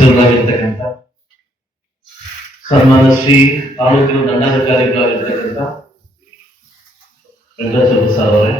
ತಹಸೀಲ್ದಾರಿರ್ತಕ್ಕಂಥ ಸನ್ಮಾನ ಶ್ರೀ ತಾಲೂಕಿನ ದಂಡಾಧಿಕಾರಿಗಳಾಗಿರ್ತಕ್ಕಂಥ ವೆಂಕಟೇಶ್ವರ ಸರ್ ಅವರೇ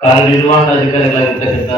ಕಾರ್ಯನಿರ್ವಹಣಾಧಿಕಾರಿಗಳಾಗಿರ್ತಕ್ಕಂಥ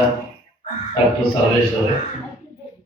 ಡಾಕ್ಟರ್ ಸರ್ವೇಶ್ ಅವರೇ,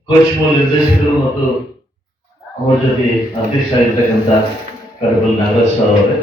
ಕೋಚ್ ಮೂಲ ನಿರ್ದೇಶಕರು ಮತ್ತು ಅವರ ಜೊತೆ ಅಧ್ಯಕ್ಷರಾಗಿರ್ತಕ್ಕಂಥ ಕಡಬಲ್ ನಾಗೇಶ್ ಅವರೇ,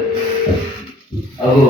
ಹಾಗೂ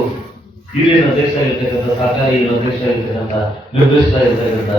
ಹಿರಿಯ ಅಧ್ಯಕ್ಷರಾಗಿರ್ತಕ್ಕಂಥ ಸಹಕಾರಿ ಅಧ್ಯಕ್ಷರಾಗಿರ್ತಕ್ಕಂಥ ನಿರ್ದೇಶಕರಾಗಿರ್ತಕ್ಕಂಥ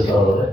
ಸರ್ ಅವರೇ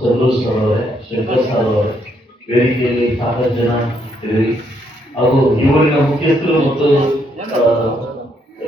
ಚಂದ್ರು ಸರ್ ಅವರೇ ಶಂಕರ್ ಸರ್ ಅವರೇ ವೇದಿಕೆಯಲ್ಲಿ ಸಾಕಷ್ಟು ಜನ ಇದ್ದೀರಿ. ಹಾಗೂ ಇವರಿನ ಮುಖ್ಯಸ್ಥರು ಮತ್ತು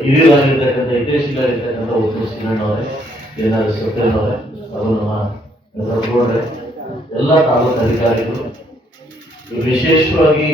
ಹಿರಿಯರಾಗಿರ್ತಕ್ಕಂಥ ಹಿತೇಶಿಗಳಾಗಿರ್ತಕ್ಕಂಥ ಉತ್ತಮ ಸಿಂಗಣ್ಣ ಅವರೇ ಏನಾದ್ರು ಸತ್ಯನ್ ಅದು ನಮ್ಮ ರಘುಗೌಡ್ರೆ ಎಲ್ಲ ತಾಲೂಕು ಅಧಿಕಾರಿಗಳು. ವಿಶೇಷವಾಗಿ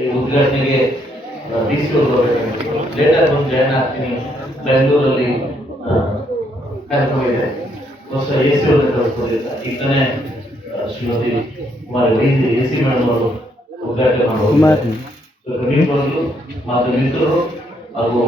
ಈ ಉದ್ಘಾಟನೆಗೆ ಡಿ ಸಿ ಲೇಟಾಗಿ ಬಂದು ಜಾಯ್ನ್ ಆಗ್ತೀನಿ, ಬೆಂಗಳೂರಲ್ಲಿ ಕಾರ್ಯಕ್ರಮ ಇದೆ. ಹೊಸ ಎ ಸಿ ಅವ್ರನ್ನ ತಾನೇ ಶ್ರೀಮತಿ ಕುಮಾರಿ ವೈದ್ಯ ಎ ಸಿ ಮೇಡಮ್ ಅವರು ಉದ್ಘಾಟನೆ ನೀವು ಖಂಡಿತವಾಗ್ಲೂ ಮಾತು ಮಿತ್ರರು ಹಾಗೂ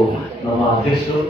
ನಮ್ಮ ಅಧ್ಯಕ್ಷರು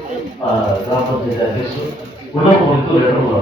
ಗ್ರಾಮ ಪಂಚಾಯತ್ ಅಧ್ಯಕ್ಷರು ಪುನಃ ಮತ್ತು ಎರಡು ಕೂಡ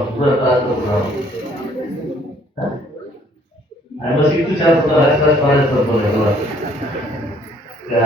ಸಿಕ್ತು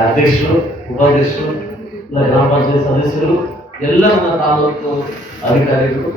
ಅಧ್ಯಕ್ಷರು ಉಪಾಧ್ಯಕ್ಷರು ಗ್ರಾಮ ಪಂಚಾಯತ್ ಸದಸ್ಯರು ಎಲ್ಲ ನನ್ನ ತಾಲೂಕು ಅಧಿಕಾರಿಗಳು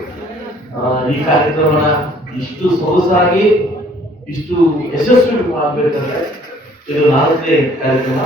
ಈ ಕಾರ್ಯಕ್ರಮನ ಇಷ್ಟು ಸೊಗಸಾಗಿ ಇಷ್ಟು ಯಶಸ್ವಿ ಆಗಬೇಕಂದ್ರೆ ಇದು ನಾಲ್ಕನೇ ಕಾರ್ಯಕ್ರಮ.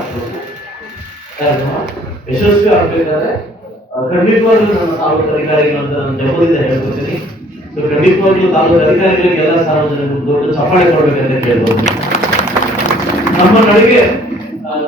ಕಾರ್ಯಕ್ರಮ ಯಶಸ್ವಿ ಆಗ್ಬೇಕಾದ್ರೆ ಖಂಡಿತವಾಗ್ಲೂ ನನ್ನ ತಾಲೂಕು ಅಧಿಕಾರಿಗಳು ಅಂತ ನಾನು ಬೆಂಬಲಿತ ಹೇಳ್ಕೊತೀನಿ ಸೊ ಖಂಡಿತವಾಗ್ಲೂ ತಾಲೂಕು ಅಧಿಕಾರಿಗಳಿಗೆ ಎಲ್ಲ ಸಾರ್ವಜನಿಕರು ದೊಡ್ಡ ಚಪ್ಪಾಳೆ ಕೊಡ್ಬೇಕಂತ ಕೇಳ್ಬೋದು. ನಮ್ಮ ನಡಿಗೆ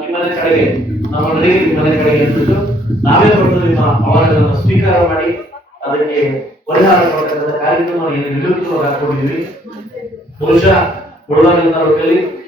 ನಿಮ್ಮನೆ ಕಡೆಗೆ, ನಮ್ಮ ನಡಿಗೆ ನಿಮ್ಮನೆ ಕಡೆಗೆ ಅಂದ್ಬಿಟ್ಟು ನಾವೇ ಬಂದು ನಿಮ್ಮ ಅವಾರ್ಡ್ಗಳನ್ನು ಸ್ವೀಕಾರ ಮಾಡಿ ಅದಕ್ಕೆ ಪರಿಹಾರ ಕೊಡ್ತಕ್ಕಂಥ ಕಾರ್ಯಕ್ರಮ ಏನು ನಿಲುಕ್ತವಾಗಿ ಹಾಕೊಂಡಿದ್ವಿ ಬಹುಶಃ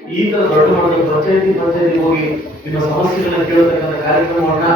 ಈ ತರ ದೊಡ್ಡ ಮಟ್ಟದ ಪಂಚಾಯತಿ ಪಂಚಾಯತಿ ಹೋಗಿ ನಿಮ್ಮ ಸಮಸ್ಯೆಗಳನ್ನ ಕೇಳತಕ್ಕಂಥ ಕಾರ್ಯಕ್ರಮವನ್ನ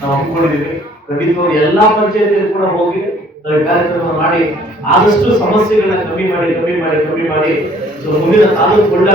ನಾವು ಹಮ್ಮಿಕೊಂಡಿದ್ದೀವಿ. ಖಂಡಿತವಾಗಿ ಎಲ್ಲಾ ಪಂಚಾಯತಿಯಲ್ಲಿ ಕೂಡ ಹೋಗಿ ಕಾರ್ಯಕ್ರಮ ಮಾಡಿ ಆದಷ್ಟು ಸಮಸ್ಯೆಗಳನ್ನ ಕಮ್ಮಿ ಮಾಡಿ ಕಮ್ಮಿ ಮಾಡಿ ಕಮ್ಮಿ ಮಾಡಿ ಸೊ ಮುಂದಿನ ತಾಲೂಕು ಕೂಡ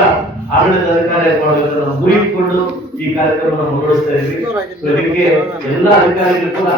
ಆಡಳಿತ ಅಧಿಕಾರಿ ಮಾಡಬೇಕು ನಾವು ಗುರಿ ಇಟ್ಕೊಂಡು ಈ ಕಾರ್ಯಕ್ರಮ ಮುಂದುವರಿಸ್ತಾ ಇದ್ವಿ. ಸೊ ಅಧಿಕಾರಿಗಳು ಕೂಡ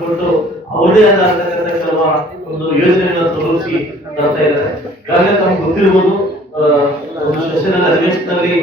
ಕೊಟ್ಟು ಅವರದೇ ಆದ ಒಂದು ಯೋಜನೆಗಳನ್ನು ತೋರಿಸಿ ತರ್ತಾ ಇದ್ದಾರೆ. ಈಗಾಗಲೇ ತಮ್ಗೆ ಗೊತ್ತಿರ್ಬೋದು ಅಧಿವೇಶನದಲ್ಲಿ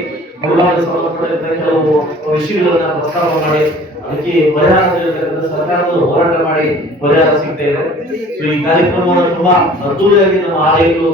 ಮುಳುಗಾಡ ಸಂಬಂಧಪಟ್ಟಂತ ಕೆಲವು ವಿಷಯಗಳನ್ನ ಪ್ರಸ್ತಾಪ ಮಾಡಿ, ಅದಕ್ಕೆ ಪರಿಹಾರ ಸರ್ಕಾರದ ಹೋರಾಟ ಮಾಡಿ ಪರಿಹಾರ ಸಿಗ್ತಾ ಇದೆ. ಸೊ ಈ ಕಾರ್ಯಕ್ರಮವನ್ನು ತುಂಬಾ ಅದ್ದೂರಿಯಾಗಿ ನಮ್ಮ ಆಲಯಗಳು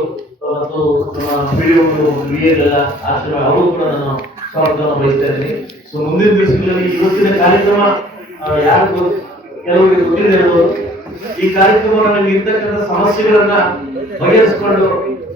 ಮತ್ತು ನಮ್ಮ ಪಿಡಿಒಗಳು ಬಿಎಲ್ಲ ಆಶ್ರಮ, ಅವರು ಕೂಡ ನಾನು ಸ್ವಾಗತವನ್ನು ಬಯಸ್ತಾ ಇದ್ದೀನಿ. ಸೊ ಮುಂದಿನ ದಿವಸಗಳಲ್ಲಿ ಇವತ್ತಿನ ಕಾರ್ಯಕ್ರಮ ಯಾರು ಕೆಲವರಿಗೆ ಗೊತ್ತಿದೆ ಹೇಳ್ಬೋದು ಈ ಕಾರ್ಯಕ್ರಮದಲ್ಲಿ ಇರ್ತಕ್ಕಂಥ ಸಮಸ್ಯೆಗಳನ್ನ ಬಗೆಹರಿಸಿಕೊಂಡು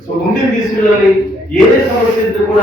ಸೊ ಮುಂದಿನ ದಿವಸಗಳಲ್ಲಿ ಏನೇ ಸಮಸ್ಯೆ ಇದ್ರೂ ಕೂಡ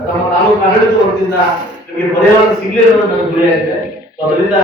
ನಮ್ಮ ತಾಲೂಕು ಆಡಳಿತ ವರ್ಗದಿಂದ ನಿಮಗೆ ಪರಿಹಾರ ಸಿಗ್ಲಿ ಅನ್ನೋದು ನನ್ನ ಗುರಿಯಾಗಿದೆ ಸೊ ಅದರಿಂದ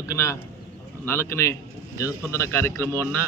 ತಾಲೂಕಿನ ನಾಲ್ಕನೇ ಜನಸ್ಪಂದನ ಕಾರ್ಯಕ್ರಮವನ್ನು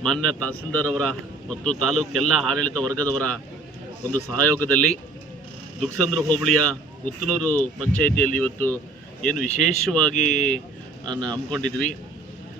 ಮಾನ್ಯ ತಹಸೀಲ್ದಾರ್ ಅವರ ಮತ್ತು ತಾಲೂಕೆಲ್ಲ ಆಡಳಿತ ವರ್ಗದವರ ಒಂದು ಸಹಯೋಗದಲ್ಲಿ ದುಕ್ಸಂದ್ರ ಹೋಬಳಿಯ ಉತ್ತನೂರು ಪಂಚಾಯಿತಿಯಲ್ಲಿ ಇವತ್ತು ಏನು ವಿಶೇಷವಾಗಿ ಹಮ್ಮಿಕೊಂಡಿದ್ವಿ.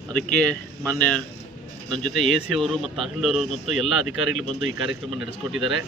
ಅದಕ್ಕೆ ಮಾನ್ಯ ನನ್ನ ಜೊತೆ ಎ ಸಿ ಅವರು ಮತ್ತು ತಹಸೀಲ್ದಾರ್ ಮತ್ತು ಎಲ್ಲ ಅಧಿಕಾರಿಗಳು ಬಂದು ಈ ಕಾರ್ಯಕ್ರಮ ನಡೆಸ್ಕೊಟ್ಟಿದ್ದಾರೆ.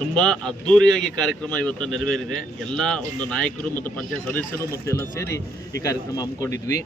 ತುಂಬ ಅದ್ಧೂರಿಯಾಗಿ ಕಾರ್ಯಕ್ರಮ ಇವತ್ತು ನೆರವೇರಿದೆ. ಎಲ್ಲ ಒಂದು ನಾಯಕರು ಮತ್ತು ಪಂಚಾಯತ್ ಸದಸ್ಯರು ಮತ್ತು ಎಲ್ಲ ಸೇರಿ ಈ ಕಾರ್ಯಕ್ರಮ ಹಮ್ಮಿಕೊಂಡಿದ್ವಿ.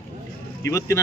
ಇವತ್ತಿನ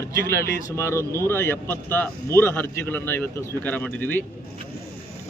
ಅರ್ಜಿಗಳಲ್ಲಿ ಸುಮಾರು ನೂರ ಎಪ್ಪತ್ತ ಮೂರು ಅರ್ಜಿಗಳನ್ನು ಇವತ್ತು ಸ್ವೀಕಾರ ಮಾಡಿದ್ದೀವಿ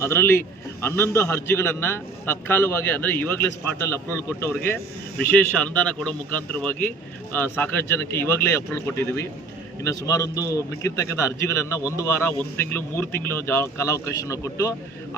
ಅದರಲ್ಲಿ ಹನ್ನೊಂದು ಅರ್ಜಿಗಳನ್ನು ತತ್ಕಾಲವಾಗಿ ಅಂದರೆ ಇವಾಗಲೇ ಸ್ಪಾಟಲ್ಲಿ ಅಪ್ರೂವಲ್ ಕೊಟ್ಟವರಿಗೆ ವಿಶೇಷ ಅನುದಾನ ಕೊಡೋ ಮುಖಾಂತರವಾಗಿ ಸಾಕಷ್ಟು ಜನಕ್ಕೆ ಇವಾಗಲೇ ಅಪ್ರೂವಲ್ ಕೊಟ್ಟಿದ್ದೀವಿ ಇನ್ನು ಸುಮಾರು ಒಂದು ಮಿಕ್ಕಿರ್ತಕ್ಕಂಥ ಅರ್ಜಿಗಳನ್ನು ಒಂದು ವಾರ, ಒಂದು ತಿಂಗಳು, ಮೂರು ತಿಂಗಳು ಜಾ ಕಾಲಾವಕಾಶನ ಕೊಟ್ಟು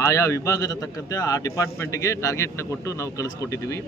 ಆಯಾ ವಿಭಾಗದ ತಕ್ಕಂತೆ ಆ ಡಿಪಾರ್ಟ್ಮೆಂಟ್ಗೆ ಟಾರ್ಗೆಟ್ನ ಕೊಟ್ಟು ನಾವು ಕಳಿಸ್ಕೊಟ್ಟಿದ್ದೀವಿ.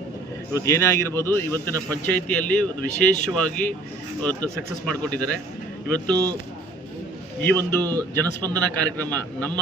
ಇವತ್ತು ಏನೇ ಆಗಿರ್ಬೋದು ಇವತ್ತಿನ ಪಂಚಾಯಿತಿಯಲ್ಲಿ ಒಂದು ವಿಶೇಷವಾಗಿ ಇವತ್ತು ಸಕ್ಸಸ್ ಮಾಡಿಕೊಟ್ಟಿದ್ದಾರೆ. ಇವತ್ತು ಈ ಒಂದು ಜನಸ್ಪಂದನ ಕಾರ್ಯಕ್ರಮ ನಮ್ಮ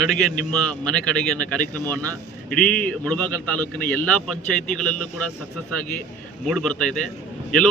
ನಡಿಗೆ ನಿಮ್ಮ ಮನೆ ಕಡೆಗೆ ಅನ್ನೋ ಕಾರ್ಯಕ್ರಮವನ್ನು ಇಡೀ ಮುಳಬಾಗಲ್ ತಾಲೂಕಿನ ಎಲ್ಲ ಪಂಚಾಯಿತಿಗಳಲ್ಲೂ ಕೂಡ ಸಕ್ಸಸ್ ಆಗಿ ಮೂಡಿ ಬರ್ತಾ ಇದೆ.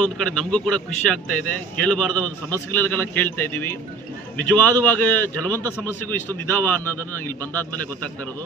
ಒಂದು ಕಡೆ ನಮಗೂ ಕೂಡ ಖುಷಿ ಆಗ್ತಾ ಇದೆ. ಕೇಳಬಾರ್ದ ಒಂದು ಸಮಸ್ಯೆಗಳಿಗೆಲ್ಲ ಕೇಳ್ತಾ ಇದ್ದೀವಿ. ನಿಜವಾದವಾಗ ಜಲವಂತ ಸಮಸ್ಯೆಗೂ ಇಷ್ಟೊಂದು ಇದಾವ ಅನ್ನೋದನ್ನು ನಂಗೆ ಇಲ್ಲಿ ಬಂದಾದ್ಮೇಲೆ ಗೊತ್ತಾಗ್ತಾ ಇರೋದು.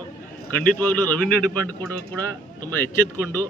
ಖಂಡಿತವಾಗ್ಲೂ ರೆವಿನ್ಯೂ ಡಿಪಾರ್ಟ್ಮೆಂಟ್ ಕೂಡ ಕೂಡ ತುಂಬ ಎಚ್ಚೆತ್ಕೊಂಡು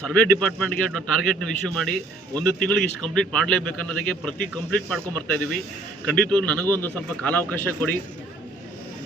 ಸರ್ವೆ ಡಿಪಾರ್ಟ್ಮೆಂಟ್ಗೆ ಟಾರ್ಗೆಟ್ನ ಇಶ್ಯೂ ಮಾಡಿ ಒಂದು ತಿಂಗಳಿಗೆ ಇಷ್ಟು ಕಂಪ್ಲೀಟ್ ಮಾಡಲೇಬೇಕು ಅನ್ನೋದಕ್ಕೆ ಪ್ರತಿ ಕಂಪ್ಲೀಟ್ ಮಾಡ್ಕೊಂಡು ಇದ್ದೀವಿ. ಖಂಡಿತವಾಗ್ಲೂ ನನಗೂ ಒಂದು ಸ್ವಲ್ಪ ಕಾಲಾವಕಾಶ ಕೊಡಿ.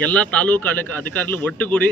ಎಲ್ಲ ತಾಲೂಕು ಅಧಿಕ ಅಧಿಕಾರಿಗಳು ಒಟ್ಟುಗೂಡಿ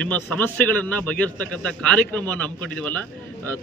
ನಿಮ್ಮ ಸಮಸ್ಯೆಗಳನ್ನು ಬಗೆಹರಿಸ್ತಕ್ಕಂಥ ಕಾರ್ಯಕ್ರಮವನ್ನು ಹಮ್ಮಿಕೊಂಡಿದ್ದೀವಲ್ಲ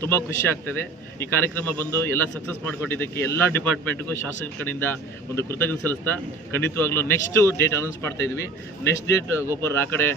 ತುಂಬ ಖುಷಿ ಆಗ್ತದೆ. ಈ ಕಾರ್ಯಕ್ರಮ ಬಂದು ಎಲ್ಲ ಸಕ್ಸಸ್ ಮಾಡಿಕೊಟ್ಟಿದ್ದಕ್ಕೆ ಎಲ್ಲ ಡಿಪಾರ್ಟ್ಮೆಂಟ್ಗೂ ಶಾಸಕರ ಕಡೆಯಿಂದ ಒಂದು ಕೃತಜ್ಞತೆ ಸಲ್ಲಿಸ್ತಾ, ಖಂಡಿತವಾಗ್ಲೂ ನೆಕ್ಸ್ಟ್ ಡೇಟ್ ಅನೌನ್ಸ್ ಮಾಡ್ತಾ ಇದ್ವಿ ನೆಕ್ಸ್ಟ್ ಡೇಟ್ ಗೋಪುರ ಆ ಕಡೆ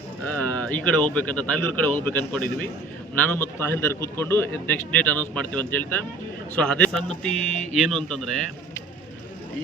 ಈ ಕಡೆ ಹೋಗ್ಬೇಕಂತ ತಾಯಿಲೂರು ಕಡೆ ಹೋಗ್ಬೇಕು ಅಂದ್ಕೊಂಡಿದ್ವಿ ನಾನು ಮತ್ತು ತಾಹಿಲ್ದಾರ್ ಕೂತ್ಕೊಂಡು ನೆಕ್ಸ್ಟ್ ಡೇಟ್ ಅನೌನ್ಸ್ ಮಾಡ್ತೀವಿ ಅಂತ ಹೇಳ್ತಾ ಸೊ ಅದೇ ಸಂಗತಿ ಏನು ಅಂತಂದರೆ,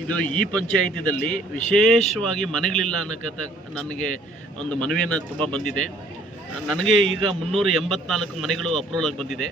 ಇದು ಈ ಪಂಚಾಯಿತಿದಲ್ಲಿ ವಿಶೇಷವಾಗಿ ಮನೆಗಳಿಲ್ಲ ಅನ್ನೋಕ್ಕಂಥ ನನಗೆ ಒಂದು ಮನವಿಯನ್ನು ತುಂಬ ಬಂದಿದೆ. ನನಗೆ ಈಗ ಮುನ್ನೂರ ಎಂಬತ್ನಾಲ್ಕು ಮನೆಗಳು ಅಪ್ರೂವಲ್ ಆಗಿ ಬಂದಿದೆ.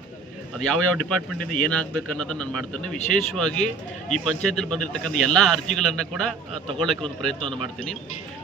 ಅದು ಯಾವ ಯಾವ ಡಿಪಾರ್ಟ್ಮೆಂಟಿಂದ ಏನಾಗಬೇಕು ಅನ್ನೋದನ್ನು ನಾನು ಮಾಡ್ತೇನೆ. ವಿಶೇಷವಾಗಿ ಈ ಪಂಚಾಯತಿಯಲ್ಲಿ ಬಂದಿರತಕ್ಕಂಥ ಎಲ್ಲ ಅರ್ಜಿಗಳನ್ನು ಕೂಡ ತಗೊಳ್ಳೋಕ್ಕೆ ಒಂದು ಪ್ರಯತ್ನವನ್ನು ಮಾಡ್ತೀನಿ.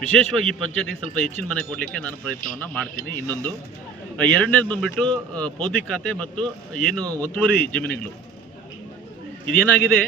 ವಿಶೇಷವಾಗಿ ಈ ಪಂಚಾಯತಿಗೆ ಸ್ವಲ್ಪ ಹೆಚ್ಚಿನ ಮನೆ ಕೊಡಲಿಕ್ಕೆ ನಾನು ಪ್ರಯತ್ನವನ್ನು ಮಾಡ್ತೀನಿ. ಇನ್ನೊಂದು ಎರಡನೇದು ಬಂದುಬಿಟ್ಟು ಪೌದಿ ಖಾತೆ ಮತ್ತು ಏನು ಒತ್ತುವರಿ ಜಮೀನುಗಳು. ಇದೇನಾಗಿದೆ?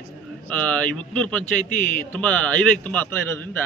ಈ ಉಕ್ನೂರು ಪಂಚಾಯಿತಿ ತುಂಬ ಹೈವೇಗೆ ತುಂಬ ಹತ್ರ ಇರೋದ್ರಿಂದ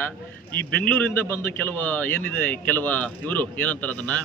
ಈ ಬೆಂಗಳೂರಿಂದ ಬಂದು ಕೆಲವು ಏನಿದೆ, ಕೆಲವು ಇವರು ಏನಂತಾರೆ ಅದನ್ನು?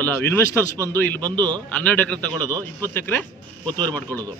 ಅಲ್ಲ ಇನ್ವೆಸ್ಟರ್ಸ್ ಬಂದು ಇಲ್ಲಿ ಬಂದು ಹನ್ನೆರಡು ಎಕರೆ ತಗೊಳ್ಳೋದು, ಇಪ್ಪತ್ತು ಎಕರೆ ಒತ್ತುವರಿ ಮಾಡ್ಕೊಳ್ಳೋದು.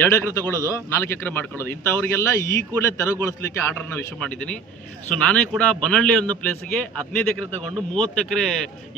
ಎರಡು ಎಕರೆ ತಗೊಳ್ಳೋದು, ನಾಲ್ಕು ಎಕರೆ ಮಾಡ್ಕೊಳ್ಳೋದು. ಇಂಥವ್ರಿಗೆಲ್ಲ ಈ ಕೂಡಲೇ ತೆರವುಗೊಳಿಸ್ಲಿಕ್ಕೆ ಆರ್ಡರ್ನ ವಿಶ್ವ ಮಾಡಿದ್ದೀನಿ. ಸೊ ನಾನೇ ಕೂಡ ಬನಹಳ್ಳಿ ಅನ್ನೋ ಪ್ಲೇಸ್ಗೆ ಹದಿನೈದು ಎಕರೆ ತಗೊಂಡು ಮೂವತ್ತು ಎಕರೆ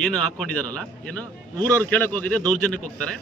ಏನು ಹಾಕ್ಕೊಂಡಿದ್ದಾರಲ್ಲ ಏನು ಊರವ್ರು ಕೇಳಕ್ಕೆ ಹೋಗಿದೆ ದೌರ್ಜನ್ಯಕ್ಕೆ ಹೋಗ್ತಾರೆ.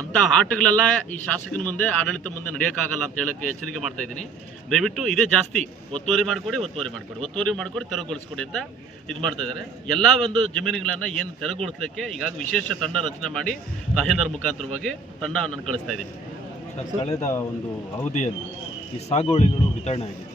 ಅಂಥ ಆಟಗಳೆಲ್ಲ ಈ ಶಾಸಕನ ಮುಂದೆ ಆಡಳಿತ ಮುಂದೆ ನಡೆಯೋಕ್ಕಾಗಲ್ಲ ಅಂತ ಹೇಳಕ್ಕೆ ಎಚ್ಚರಿಕೆ ಮಾಡ್ತಾ ಇದ್ದೀನಿ. ದಯವಿಟ್ಟು ಇದೇ ಜಾಸ್ತಿ ಒತ್ತುವರಿ ಮಾಡಿಕೊಡಿ ಒತ್ತುವರಿ ಮಾಡಿಕೊಡಿ. ಒತ್ತುವರಿ ಮಾಡಿಕೊಡಿ ತೆರವುಗೊಳಿಸ್ಕೊಡಿ ಅಂತ ಇದು ಮಾಡ್ತಾ ಇದ್ದಾರೆ. ಎಲ್ಲ ಒಂದು ಜಮೀನುಗಳನ್ನು ಏನು ತೆರವುಗೊಳಿಸ್ಲಿಕ್ಕೆ ಈಗಾಗ ವಿಶೇಷ ತಂಡ ರಚನೆ ಮಾಡಿ ತಹಸೀಲ್ದಾರ್ ಮುಖಾಂತರವಾಗಿ ತಂಡ ನಾನು ಕಳಿಸ್ತಾ ಇದ್ದೀನಿ. ಕಳೆದ ಒಂದು ಅವಧಿಯಲ್ಲಿ ಈ ಸಾಗುವಳಿಗಳು ವಿತರಣೆ ಆಗಿದೆ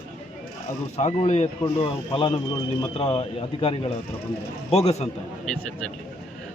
ಅದು ಸಾಗುವಳಿ ಎತ್ಕೊಂಡು ಫಲಾನುಭವಿಗಳು ನಿಮ್ಮ ಹತ್ರ ಅಧಿಕಾರಿಗಳ ಹತ್ರ ಬಂದರೆ ಬೋಗಸ್ ಅಂತ. ಎಸ್ ಎಕ್ಸಾಕ್ಟ್ಲಿ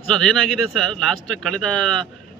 ಸೊ ಅದೇನಾಗಿದೆ ಸರ್ ಲಾಸ್ಟ್ ಕಳೆದ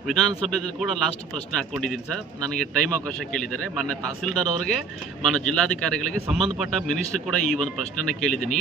ವಿಧಾನಸಭೆಯಲ್ಲಿ ಕೂಡ ಲಾಸ್ಟ್ ಪ್ರಶ್ನೆ ಹಾಕ್ಕೊಂಡಿದ್ದೀನಿ ಸರ್. ನನಗೆ ಟೈಮ್ ಅವಕಾಶ ಕೇಳಿದ್ದಾರೆ. ಮೊನ್ನೆ ತಹಸೀಲ್ದಾರ್ ಅವರಿಗೆ ಮನ ಜಿಲ್ಲಾಧಿಕಾರಿಗಳಿಗೆ ಸಂಬಂಧಪಟ್ಟ ಮಿನಿಸ್ಟರ್ ಕೂಡ ಈ ಒಂದು ಪ್ರಶ್ನೆನ ಕೇಳಿದ್ದೀನಿ.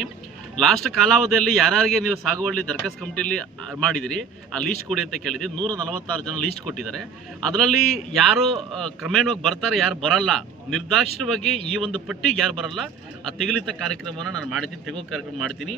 ಲಾಸ್ಟ್ ಕಾಲಾವಧಿಯಲ್ಲಿ ಯಾರ್ಯಾರಿಗೆ ನೀವು ಸಾಗುವಳ್ಳಿ ದರ್ಖಾಸ್ ಕಮಿಟಿಯಲ್ಲಿ ಮಾಡಿದಿರಿ, ಆ ಲೀಸ್ಟ್ ಕೊಡಿ ಅಂತ ಕೇಳಿದ್ದೀನಿ. ನೂರ ನಲವತ್ತಾರು ಜನ ಲೀಸ್ಟ್ ಕೊಟ್ಟಿದ್ದಾರೆ. ಅದರಲ್ಲಿ ಯಾರು ಕ್ರಮೇಣವಾಗಿ ಬರ್ತಾರೆ, ಯಾರು ಬರಲ್ಲ, ನಿರ್ದಾಕ್ಷಿಣ್ಯವಾಗಿ ಈ ಒಂದು ಪಟ್ಟಿಗೆ ಯಾರು ಬರಲ್ಲ, ಆ ತೆಗಿಲಿತ ಕಾರ್ಯಕ್ರಮವನ್ನು ನಾನು ಮಾಡಿದ್ದೀನಿ ತೆಗೋ ಕಾರ್ಯಕ್ರಮ ಮಾಡ್ತೀನಿ.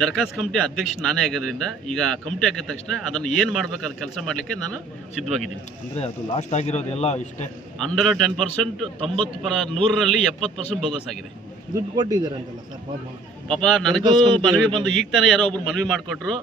ದರ್ಖಾಸ್ ಕಮಿಟಿ ಅಧ್ಯಕ್ಷ ನಾನೇ ಆಗೋದ್ರಿಂದ ಈಗ ಕಮಿಟಿ ಆಗಿದ ತಕ್ಷಣ ಅದನ್ನು ಏನು ಮಾಡಬೇಕು ಅದು ಕೆಲಸ ಮಾಡಲಿಕ್ಕೆ ನಾನು ಸಿದ್ಧವಾಗಿದ್ದೀನಿ. ಅಂದರೆ ಅದು ಲಾಸ್ಟ್ ಆಗಿರೋದೆಲ್ಲ ಇಷ್ಟೇ? ಅಂಡರ್ ಟೆನ್ ಪರ್ಸೆಂಟ್ ತೊಂಬತ್ತು ಪರ ನೂರರಲ್ಲಿ ಎಪ್ಪತ್ತು ಪರ್ಸೆಂಟ್ ಬೋಗಸ್ ಆಗಿದೆ. ದುಡ್ಡು ಕೊಟ್ಟಿದ್ದಾರಂತಲ್ಲ ಸರ್ ಪಾಪ. ನನಗೂ ಮನವಿ ಬಂದು ಈಗ ತಾನೇ ಯಾರೋ ಒಬ್ರು ಮನವಿ ಮಾಡಿಕೊಟ್ರು.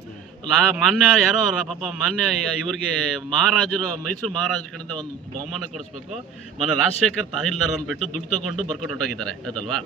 ಲಾ ಮಾನ್ಯ ಯಾರೋ ಪಾಪ ಮಾನ್ಯ ಇವರಿಗೆ ಮಹಾರಾಜರು ಮೈಸೂರು ಮಹಾರಾಜರ ಕಡೆಯಿಂದ ಒಂದು ಬಹುಮಾನ ಕೊಡಿಸ್ಬೇಕು. ಮನೆ ರಾಜಶೇಖರ್ ತಹಿಲ್ದಾರ್ ಅಂದ್ಬಿಟ್ಟು ದುಡ್ಡು ತೊಗೊಂಡು ಬರ್ಕೊಂಡು ಹೊರಟೋಗಿದ್ದಾರೆ ಅದಲ್ವಾ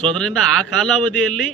ಸೊ ಅದರಿಂದ ಆ ಕಾಲಾವಧಿಯಲ್ಲಿ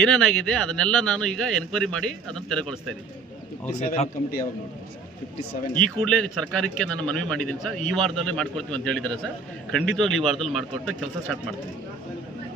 ಏನೇನಾಗಿದೆ ಅದನ್ನೆಲ್ಲ ನಾನು ಈಗ ಎನ್ಕ್ವೈರಿ ಮಾಡಿ ಅದನ್ನು ತೆರೆಗೊಳಿಸ್ತಾ ಇದ್ದೀನಿ. ಕಮಿಟಿ ಯಾವಾಗ ನೋಡ್ತಾರೆ ಫಿಫ್ಟಿ ಸೆವೆನ್ ಈ ಕೂಡಲೇ ಸರ್ಕಾರಕ್ಕೆ ನಾನು ಮನವಿ ಮಾಡಿದ್ದೀನಿ ಸರ್. ಈ ವಾರದಲ್ಲೇ ಮಾಡ್ಕೊಡ್ತೀವಿ ಅಂತ ಹೇಳಿದ್ದಾರೆ ಸರ್. ಖಂಡಿತವಾಗ್ಲೂ ಈ ವಾರದಲ್ಲಿ ಮಾಡಿಕೊಟ್ಟು ಕೆಲಸ ಸ್ಟಾರ್ಟ್ ಮಾಡ್ತೀನಿ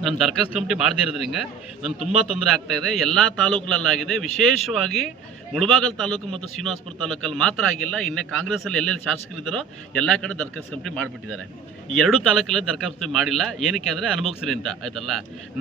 ನಾನು ದರ್ಖಾಸ್ತು ಕಮಿಟಿ ಮಾಡದೇ ಇರೋದ್ರಿಂದ ನನಗೆ ತುಂಬ ತೊಂದರೆ ಆಗ್ತಾ ಇದೆ. ಎಲ್ಲ ತಾಲೂಕುಗಳಲ್ಲಾಗಿದೆ. ವಿಶೇಷವಾಗಿ ಮುಳಬಾಗಲ್ ತಾಲೂಕು ಮತ್ತು ಶ್ರೀನಿವಾಸಪುರ ತಾಲೂಕಲ್ಲಿ ಮಾತ್ರ ಆಗಿಲ್ಲ. ಇನ್ನೇ ಕಾಂಗ್ರೆಸ್ಸಲ್ಲಿ ಎಲ್ಲೆಲ್ಲಿ ಶಾಸಕರಿದ್ದಾರೋ ಎಲ್ಲ ಕಡೆ ದರ್ಖಾಸ್ತು ಕಮಿಟಿ ಮಾಡಿಬಿಟ್ಟಿದ್ದಾರೆ. ಈ ಎರಡು ತಾಲೂಕಲ್ಲಿ ದರ್ಖಾಸ್ತು ಮಾಡಿಲ್ಲ. ಏನಕ್ಕೆ ಅಂದರೆ ಅನುಭವಿಸ್ರಿ ಅಂತ, ಆಯ್ತಲ್ಲ?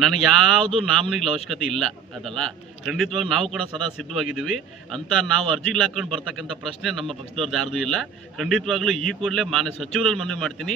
ನನಗೆ ಯಾವುದು ನಾಮಿನಿಗಳ ಅವಶ್ಯಕತೆ ಇಲ್ಲ ಅದಲ್ಲ ಖಂಡಿತವಾಗಿ ನಾವು ಕೂಡ ಸದಾ ಸಿದ್ಧವಾಗಿದ್ದೀವಿ. ಅಂತ ನಾವು ಅರ್ಜಿಗಳು ಹಾಕೊಂಡು ಬರ್ತಕ್ಕಂಥ ಪ್ರಶ್ನೆ ನಮ್ಮ ಪಕ್ಷದವ್ರದ್ದು ಯಾರ್ದು ಇಲ್ಲ. ಖಂಡಿತವಾಗ್ಲೂ ಈ ಕೂಡಲೇ ಮಾನ್ಯ ಸಚಿವರಲ್ಲಿ ಮನವಿ ಮಾಡ್ತೀನಿ.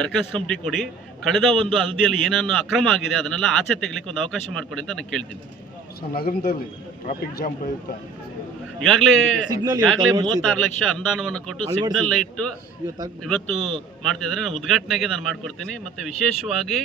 ದರ್ಖಾಸ್ತು ಕಮಿಟಿ ಕೊಡಿ. ಕಳೆದ ಒಂದು ಅವಧಿಯಲ್ಲಿ ಏನನ್ನು ಅಕ್ರಮ ಆಗಿದೆ, ಅದನ್ನೆಲ್ಲ ಆಚೆ ತೆಗಲಿಕ್ಕೆ ಒಂದು ಅವಕಾಶ ಮಾಡಿಕೊಡಿ ಅಂತ ನಾನು ಕೇಳ್ತೀನಿ. ಸೊ ನಗರದಲ್ಲಿ ಟ್ರಾಫಿಕ್ ಜಾಮ್ ಪ್ರಯುಕ್ತ ಈಗಾಗಲೇ ಸಿಗ್ನಲ್ ಈಗಾಗಲೇ ಮೂವತ್ತಾರು ಲಕ್ಷ ಅನುದಾನವನ್ನು ಕೊಟ್ಟು ಸಿಗ್ನಲ್ ಲೈಟ್ ಇವತ್ತು ಇವತ್ತು ಮಾಡ್ತಾ ಇದ್ದಾರೆ. ನಾನು ಉದ್ಘಾಟನೆಗೆ ನಾನು ಮಾಡ್ಕೊಡ್ತೀನಿ. ಮತ್ತು ವಿಶೇಷವಾಗಿ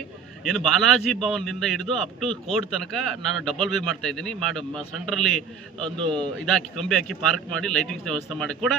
ಏನು ಬಾಲಾಜಿ ಭವನದಿಂದ ಹಿಡಿದು ಅಪ್ ಟು ಕೋರ್ಟ್ ತನಕ ನಾನು ಡಬಲ್ ವೇ ಮಾಡ್ತಾ ಇದ್ದೀನಿ. ಮಾಡಿ ಸೆಂಟ್ರಲ್ಲಿ ಒಂದು ಇದಾಕಿ ಕಂಬಿ ಹಾಕಿ ಪಾರ್ಕ್ ಮಾಡಿ ಲೈಟಿಂಗ್ಸ್ ವ್ಯವಸ್ಥೆ ಮಾಡಿ ಕೂಡ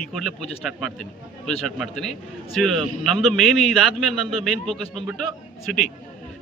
ಈ ಕೂಡಲೇ ಪೂಜೆ ಸ್ಟಾರ್ಟ್ ಮಾಡ್ತೀನಿ. ಪೂಜೆ ಸ್ಟಾರ್ಟ್ ಮಾಡ್ತೀನಿ. ಸಿ ನಮ್ಮದು ಮೇನ್ ಇದಾದ್ಮೇಲೆ ನಂದು ಮೇನ್ ಫೋಕಸ್ ಬಂದ್ಬಿಟ್ಟು ಸಿಟಿ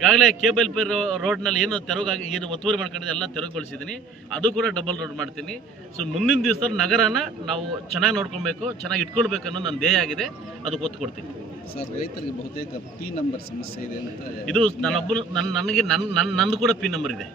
ಈಗಾಗಲೇ ಕೇಬಲ್ ಪೇ ರೋಡ್ನಲ್ಲಿ ಏನು ತೆರವಾಗಿ ಏನು ಒತ್ತುವರಿ ಮಾಡ್ಕೊಂಡಿದೆ ಎಲ್ಲ ತೆರವುಗೊಳಿಸಿದ್ದೀನಿ. ಅದು ಕೂಡ ಡಬಲ್ ರೋಡ್ ಮಾಡ್ತೀನಿ. ಸೊ ಮುಂದಿನ ದಿವಸದಲ್ಲಿ ನಗರನ ನಾವು ಚೆನ್ನಾಗಿ ನೋಡ್ಕೊಬೇಕು ಚೆನ್ನಾಗಿ ಇಟ್ಕೊಳ್ಬೇಕು ಅನ್ನೋ ನನ್ನ ಧ್ಯೇಯ ಆಗಿದೆ. ಅದಕ್ಕೆ ಒತ್ತು ಕೊಡ್ತೀನಿ. ಸರ್ ರೈತರಿಗೆ ಬಹುತೇಕ ಪಿ ನಂಬರ್ ಸಮಸ್ಯೆ ಇದೆ ಅಂತ ಇದು ನನ್ನೊಬ್ಬರು ನನ್ನ ನನಗೆ ನನ್ನ ನನ್ನ ನಂದು ಕೂಡ ಪಿ ನಂಬರ್ ಇದೆ.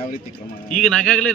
ಯಾವ ಈಗ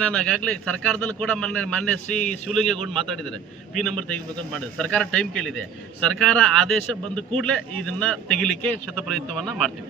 ನಾನು ಆಗಾಗಲೇ ಸರ್ಕಾರದಲ್ಲಿ ಕೂಡ ಮೊನ್ನೆ ಮೊನ್ನೆ ಶ್ರೀ ಶಿವಲಿಂಗೇಗೌಡ ಮಾತಾಡಿದ್ದಾರೆ. ಪಿ ನಂಬರ್ ತೆಗಿಬೇಕು ಅಂತ ಮಾಡಿದ್ರು. ಸರ್ಕಾರ ಟೈಮ್ ಕೇಳಿದೆ. ಸರ್ಕಾರ ಆದೇಶ ಬಂದ ಕೂಡಲೇ ಇದನ್ನ ತೆಗಿಲಿಕ್ಕೆ ಶತಪ್ರಯತ್ನವನ್ನ ಮಾಡ್ತೀವಿ.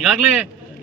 ಈಗಾಗಲೇ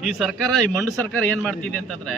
ಈ ಸರ್ಕಾರ, ಈ ಮಂಡು ಸರ್ಕಾರ ಏನು ಮಾಡ್ತಿದೆ ಅಂತಂದ್ರೆ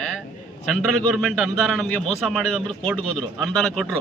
ಸೆಂಟ್ರಲ್ ಗೌರ್ಮೆಂಟ್ ಅನುದಾನ ನಮಗೆ ಮೋಸ ಮಾಡಿದ ಅಂದ್ಬಿಟ್ಟು ಕೋರ್ಟ್ಗೆ ಹೋದ್ರು. ಅನುದಾನ ಕೊಟ್ಟರು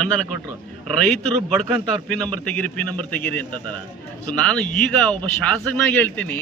ಅನುದಾನ ಕೊಟ್ಟರು ರೈತರು ಬಡ್ಕೊಂತವ್ರು ಪಿ ನಂಬರ್ ತೆಗೀರಿ ಪಿ ನಂಬರ್ ತೆಗೀರಿ ಅಂತಂದಾರ. ಸೊ ನಾನು ಈಗ ಒಬ್ಬ ಶಾಸಕನಾಗಿ ಹೇಳ್ತೀನಿ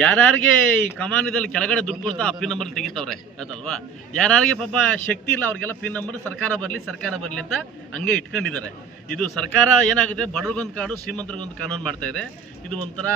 ಯಾರ್ಯಾರಿಗೆ ಈ ಕಮಾನದಲ್ಲಿ ಕೆಳಗಡೆ ದುಡ್ಡು ಕೊಡ್ತಾ ಆ ಪಿ ನಂಬರ್ ತೆಗಿತಾವ್ರೆ ಅದಲ್ವಾ ಯಾರ್ಯಾರಿಗೆ ಪಾಪ ಶಕ್ತಿ ಇಲ್ಲ ಅವ್ರಿಗೆಲ್ಲ ಪಿನ್ ನಂಬರ್ ಸರ್ಕಾರ ಬರಲಿ ಸರ್ಕಾರ ಬರಲಿ ಅಂತ ಹಂಗೆ ಇಟ್ಕೊಂಡಿದ್ದಾರೆ. ಇದು ಸರ್ಕಾರ ಏನಾಗುತ್ತೆ ಬಡವ್ರಿಗೊಂದು ಕಾಡು ಶ್ರೀಮಂತರಿಗೊಂದು ಕಾನೂನು ಮಾಡ್ತಾ ಇದೆ. ಇದು ಒಂಥರ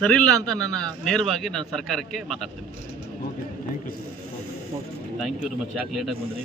ಸರಿಯಿಲ್ಲ ಅಂತ ನನ್ನ ನೇರವಾಗಿ ನಾನು ಸರ್ಕಾರಕ್ಕೆ ಮಾತಾಡ್ತೀನಿ. Okay thank you sir thank you much ಯಾಕೆ ಲೇಟಾಗಿ ಬಂದ್ರಿ?